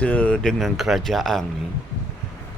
kita dengan kerajaan ni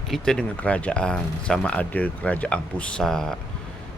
kita dengan kerajaan sama ada kerajaan pusat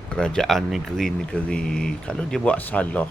kerajaan negeri-negeri. Kalau dia buat salah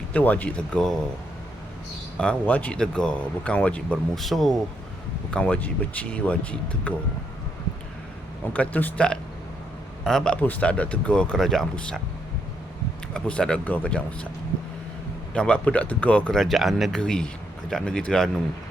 kita wajib tegur. Ha, wajib tegur bukan wajib bermusuh bukan wajib benci wajib tegur. Orang kata ustaz ha, apa ustaz tak tegur kerajaan pusat? Apa ustaz tak tegur kerajaan pusat. Dan apa tak tegur kerajaan negeri kerajaan negeri Terengganu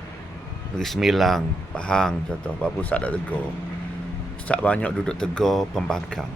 Negeri Semilang, Pahang contoh. Apa Ustaz tak tegur. Ustaz banyak duduk tegur pembangkang.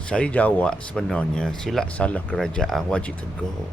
Saya jawab sebenarnya silap salah kerajaan wajib tegur.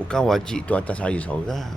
Bukan wajib tu atas saya seorang.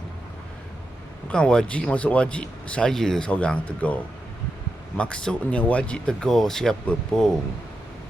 Bukan wajib masuk wajib saya seorang tegur. Maksudnya wajib tegur siapa pun.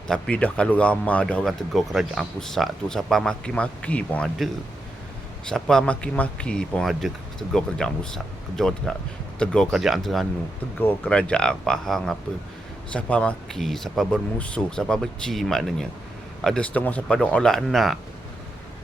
Tapi dah kalau ramai dah orang tegur kerajaan pusat tu siapa maki-maki pun ada. Siapa maki-maki pun ada tegur kerajaan pusat. Tegur, tegur kerajaan Terengganu. Tegur kerajaan Pahang apa. Siapa maki, siapa bermusuh, siapa benci maknanya. Ada setengah siapa dah olak nak.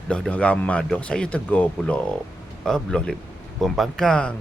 Dah dah ramai dah. Saya tegur pula. Ah, belah lip pembangkang.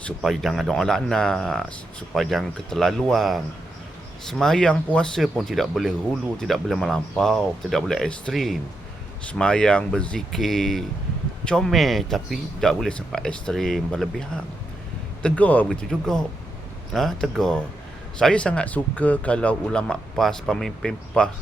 Supaya jangan ada olak nak. Supaya jangan keterlaluan. Semayang puasa pun tidak boleh hulu, tidak boleh melampau, tidak boleh ekstrim. Semayang berzikir, comel tapi tak boleh sampai ekstrim berlebihan. Tegur begitu juga. Ha, tegur. Saya sangat suka kalau ulama PAS, pemimpin PAS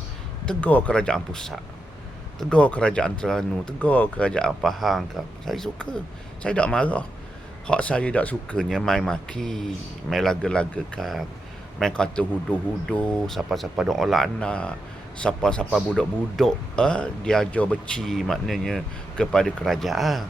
tegur kerajaan pusat. Tegur kerajaan Terengganu, tegur kerajaan Pahang ke. Saya suka. Saya tak marah. Hak saya tak sukanya main maki, main laga-lagakan, main kata hudu-hudu, siapa-siapa dok olak anak siapa-siapa budak-budak eh, dia ajar beci maknanya kepada kerajaan.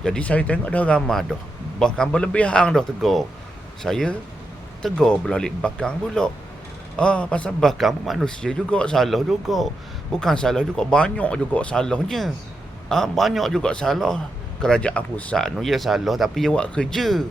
Jadi saya tengok dah ramai dah. Bahkan berlebihan dah tegur. Saya tegur belalik bakang pula. Ah, pasal bakang manusia juga salah juga. Bukan salah juga banyak juga salahnya. Ah, banyak juga salah kerajaan pusat. Ya salah tapi dia buat kerja.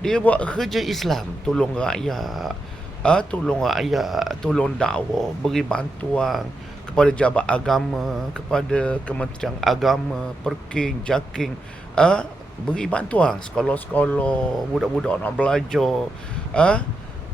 Dia buat kerja Islam, tolong rakyat uh, tolong rakyat, tolong dakwah, beri bantuan kepada jabat agama, kepada Kementerian Agama, Perking, Jaking, uh, beri bantuan sekolah-sekolah, budak-budak nak belajar, uh,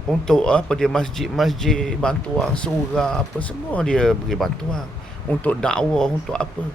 untuk uh, apa dia masjid-masjid, bantuan surah, apa semua dia beri bantuan. Untuk dakwah, untuk apa?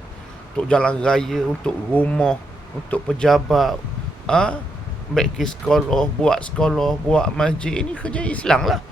Untuk jalan raya, untuk rumah, untuk pejabat, ah, uh, baik ke sekolah, buat sekolah, buat masjid. Ini kerja Islam lah.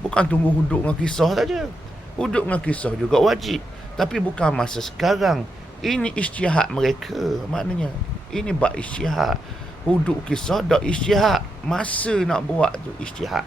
Bukan tunggu huduk dengan kisah saja. Huduk dengan kisah juga wajib. Tapi bukan masa sekarang. Ini istihad mereka. Maknanya, ini bak istihad. Huduk kisah, dah istihad. Masa nak buat tu istihad.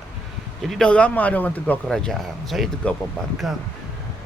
Jadi dah ramai ada orang tegur kerajaan. Saya tegur pembangkang.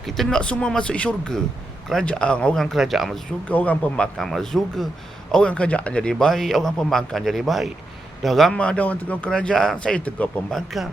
Kita nak semua masuk syurga. Kerajaan, orang kerajaan masuk syurga. Orang pembangkang masuk syurga. Orang kerajaan jadi baik. Orang pembangkang jadi baik. Dah ramai ada orang tegur kerajaan. Saya tegur pembangkang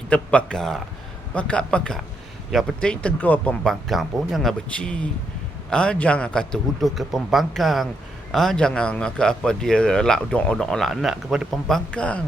kita pakak pakak-pakak yang penting tegur pembangkang pun jangan benci ah jangan kata huduh ke pembangkang ah jangan ke apa dia lak doa doa laknat kepada pembangkang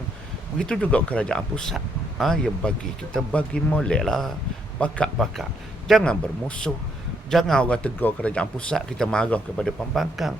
begitu juga kerajaan pusat ah yang bagi kita bagi molek lah pakak-pakak jangan bermusuh jangan orang tegur kerajaan pusat kita marah kepada pembangkang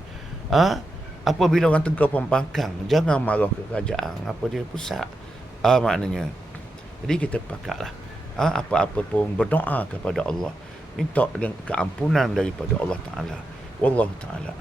ah apabila orang tegur pembangkang jangan marah ke kerajaan apa dia pusat ah maknanya jadi kita pakatlah ha, apa-apa pun berdoa kepada Allah. Minta keampunan daripada Allah Ta'ala. Wallahu Ta'ala.